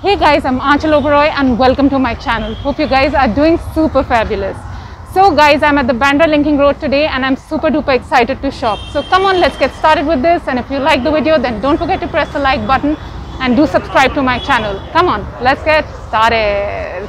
Hey guys, I'm Aanchal Oberoi and welcome to my channel. Hope you guys are doing super fabulous. So guys, I'm at the Bandra Linking Road today and I'm super duper excited to shop. So come on, let's get started with this and if you like the video, then don't forget to press the like button and do subscribe to my channel. Come on, let's get started.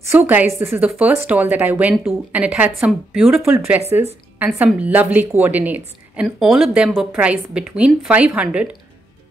So guys, this is the first stall that I went to and it had some beautiful dresses and some lovely coordinates and all of them were priced between 500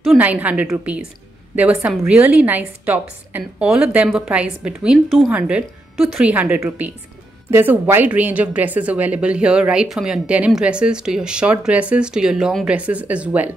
to 900 rupees. There were some really nice tops and all of them were priced between 200 to 300 rupees. There's a wide range of dresses available here, right from your denim dresses to your short dresses to your long dresses as well.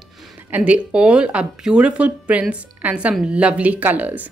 And they all are beautiful prints and some lovely colors.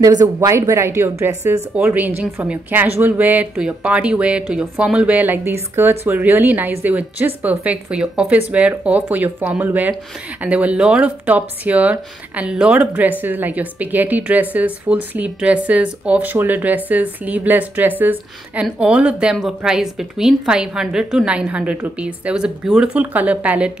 There was a wide variety of dresses, all ranging from your casual wear to your party wear to your formal wear. Like these skirts were really nice. They were just perfect for your office wear or for your formal wear. And there were a lot of tops here and a lot of dresses like your spaghetti dresses, full sleeve dresses, off shoulder dresses, sleeveless dresses. And all of them were priced between 500 to 900 rupees. There was a beautiful color palette,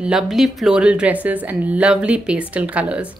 lovely floral dresses and lovely pastel colors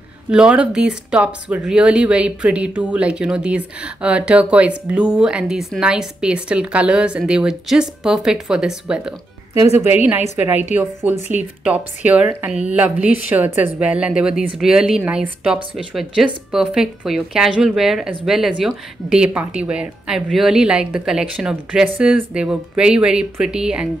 lot of these tops were really very pretty too like you know these uh, turquoise blue and these nice pastel colors and they were just perfect for this weather. There was a very nice variety of full sleeve tops here and lovely shirts as well and there were these really nice tops which were just perfect for your casual wear as well as your day party wear. I really like the collection of dresses. They were very very pretty and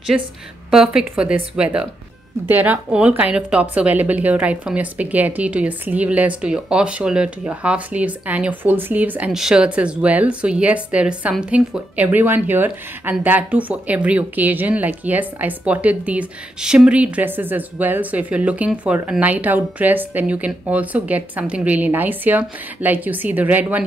just perfect for this weather there are all kind of tops available here right from your spaghetti to your sleeveless to your off shoulder to your half sleeves and your full sleeves and shirts as well. So yes there is something for everyone here and that too for every occasion. Like yes i spotted these shimmery dresses as well. So if you're looking for a night out dress then you can also get something really nice here. Like you see the red one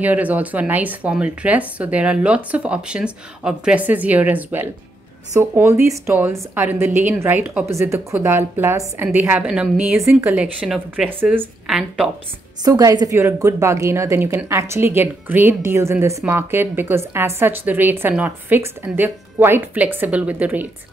here is also a nice formal dress. So there are lots of options of dresses here as well so all these stalls are in the lane right opposite the Khodal Plus and they have an amazing collection of dresses and tops. So guys, if you're a good bargainer, then you can actually get great deals in this market because as such, the rates are not fixed and they're quite flexible with the rates.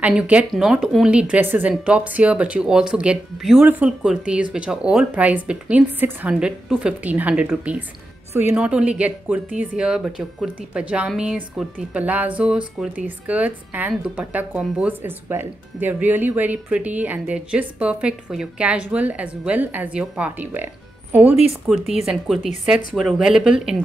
And you get not only dresses and tops here, but you also get beautiful kurtis, which are all priced between 600 to 1500 rupees. So you not only get kurtis here, but your kurti pajamas, kurti palazzos, kurti skirts and dupatta combos as well. They're really very pretty and they're just perfect for your casual as well as your party wear. All these kurtis and kurti sets were available in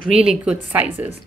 really good sizes.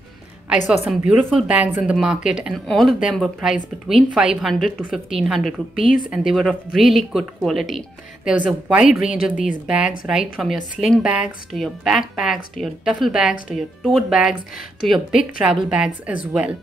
I saw some beautiful bags in the market and all of them were priced between 500 to 1500 rupees and they were of really good quality. There was a wide range of these bags right from your sling bags to your backpacks to your duffel bags to your tote bags to your big travel bags as well.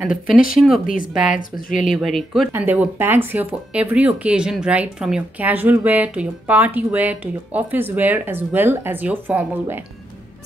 And the finishing of these bags was really very good and there were bags here for every occasion right from your casual wear to your party wear to your office wear as well as your formal wear.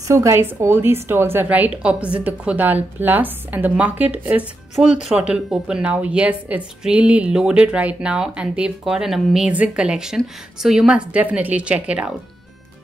So guys, all these stalls are right opposite the Khodal Plus and the market is full throttle open now. Yes, it's really loaded right now and they've got an amazing collection. So you must definitely check it out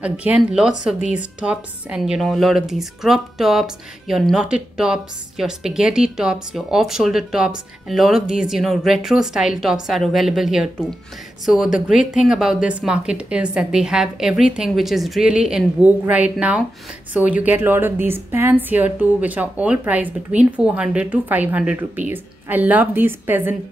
again lots of these tops and you know a lot of these crop tops your knotted tops your spaghetti tops your off shoulder tops and a lot of these you know retro style tops are available here too. So the great thing about this market is that they have everything which is really in vogue right now. So you get a lot of these pants here too which are all priced between 400 to 500 rupees. I love these peasant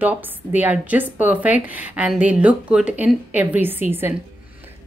tops. They are just perfect and they look good in every season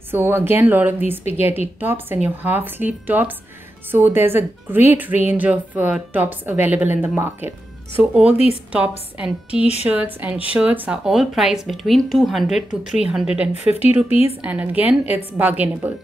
so again a lot of these spaghetti tops and your half sleeve tops. So there's a great range of uh, tops available in the market. So all these tops and t-shirts and shirts are all priced between 200 to 350 rupees. And again it's bargainable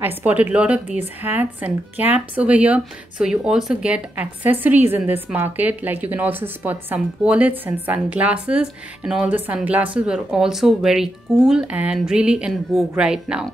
I spotted a lot of these hats and caps over here. So you also get accessories in this market. Like you can also spot some wallets and sunglasses and all the sunglasses were also very cool and really in vogue right now.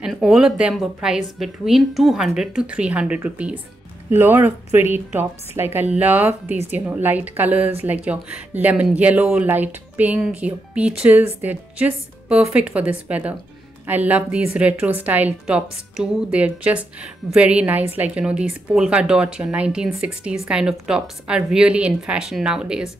And all of them were priced between 200 to 300 rupees lot of pretty tops like i love these you know light colors like your lemon yellow light pink your peaches they're just perfect for this weather I love these retro style tops too. They're just very nice. Like, you know, these polka dot, your 1960s kind of tops are really in fashion nowadays.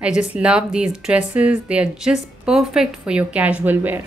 I just love these dresses. They are just perfect for your casual wear.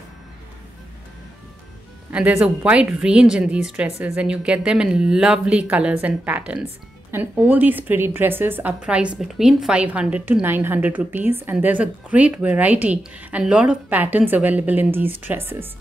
And there's a wide range in these dresses and you get them in lovely colors and patterns. And all these pretty dresses are priced between 500 to 900 rupees and there's a great variety and lot of patterns available in these dresses.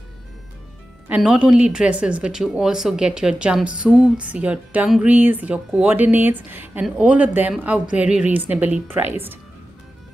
And not only dresses, but you also get your jumpsuits, your dungarees, your coordinates, and all of them are very reasonably priced.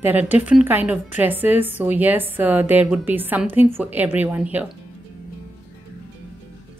There are different kind of dresses, so yes, uh, there would be something for everyone here.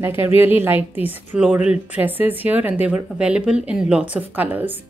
Like I really like these floral dresses here and they were available in lots of colors.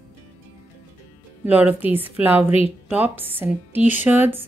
A Lot of these flowery tops and t-shirts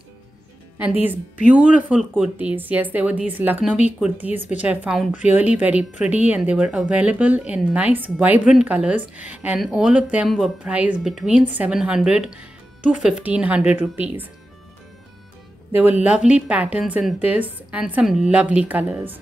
and these beautiful kurtis. Yes there were these lucknowi kurtis which i found really very pretty and they were available in nice vibrant colors and all of them were priced between 700 to 1500 rupees. There were lovely patterns in this and some lovely colors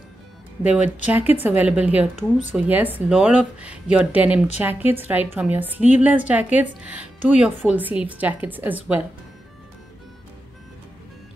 there were jackets available here too so yes lot of your denim jackets right from your sleeveless jackets to your full sleeves jackets as well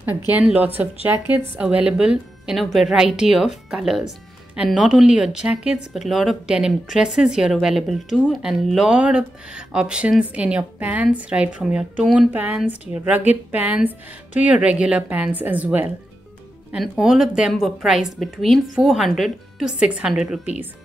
Again, lots of jackets available in a variety of colors. And not only your jackets, but a lot of denim dresses here available too, and lot of options in your pants, right from your tone pants to your rugged pants to your regular pants as well. And all of them were priced between 400 to 600 rupees.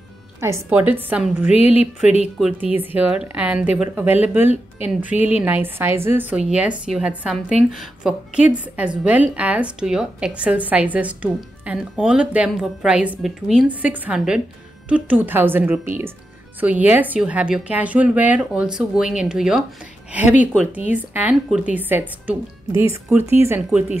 I spotted some really pretty kurtis here and they were available in really nice sizes. So yes, you had something for kids as well as to your XL sizes too. And all of them were priced between 600 to 2000 rupees. So yes, you have your casual wear also going into your heavy kurtis and kurti sets too. These kurtis and kurti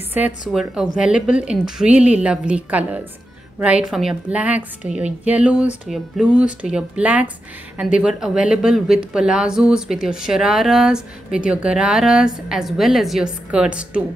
sets were available in really lovely colors right from your blacks to your yellows to your blues to your blacks and they were available with palazzos with your shararas with your gararas as well as your skirts too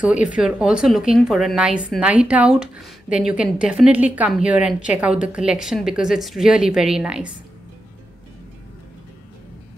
so if you're also looking for a nice night out then you can definitely come here and check out the collection because it's really very nice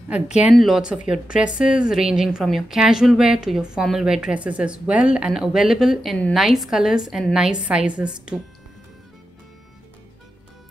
Again, lots of your dresses ranging from your casual wear to your formal wear dresses as well and available in nice colors and nice sizes too.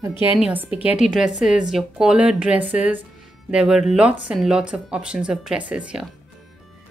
Again, your spaghetti dresses, your collar dresses, there were lots and lots of options of dresses here.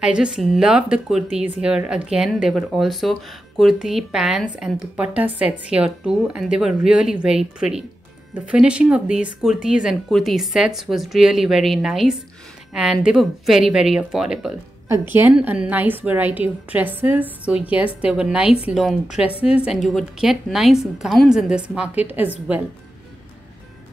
I just love the kurtis here. Again, there were also kurti pants and dupatta sets here too and they were really very pretty. The finishing of these kurtis and kurti sets was really very nice and they were very very affordable. Again a nice variety of dresses. So yes there were nice long dresses and you would get nice gowns in this market as well.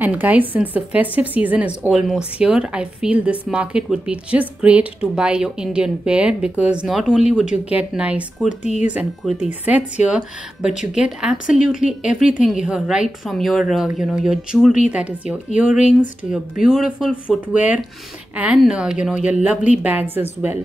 And guys, since the festive season is almost here, I feel this market would be just great to buy your Indian wear because not only would you get nice kurtis and kurti sets here, but you get absolutely everything here, right from your, uh, you know, your jewelry, that is your earrings, to your beautiful footwear and, uh, you know, your lovely bags as well.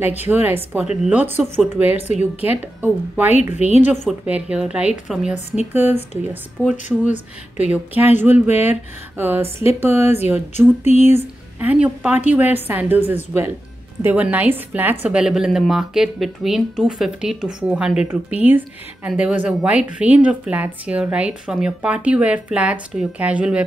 Like here i spotted lots of footwear so you get a wide range of footwear here right? From your sneakers to your sport shoes to your casual wear uh, slippers your jutis and your party wear sandals as well. There were nice flats available in the market between 250 to 400 rupees. And there was a wide range of flats here right? From your party wear flats to your casual wear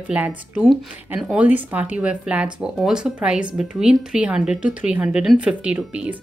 flats too. And all these party wear flats were also priced between 300 to 350 rupees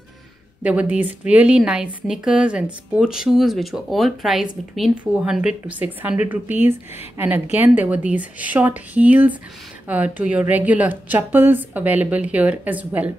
there were these really nice sneakers and sports shoes which were all priced between 400 to 600 rupees. And again there were these short heels uh, to your regular chappals available here as well.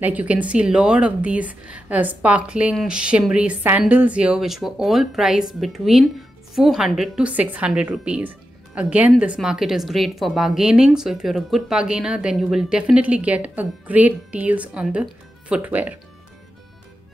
Like you can see a lot of these uh, sparkling shimmery sandals here which were all priced between 400 to 600 rupees. Again this market is great for bargaining. So if you're a good bargainer then you will definitely get a great deals on the footwear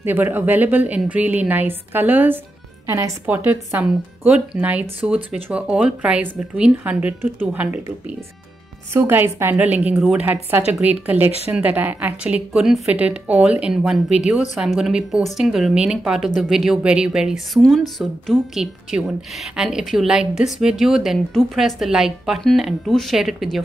they were available in really nice colors and I spotted some good night suits which were all priced between 100 to 200 rupees. So guys, Bandra Linking Road had such a great collection that I actually couldn't fit it all in one video. So I'm going to be posting the remaining part of the video very, very soon. So do keep tuned. And if you like this video, then do press the like button and do share it with your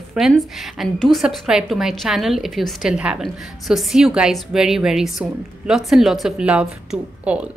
friends and do subscribe to my channel if you still haven't. So see you guys very, very soon. Lots and lots of love to all.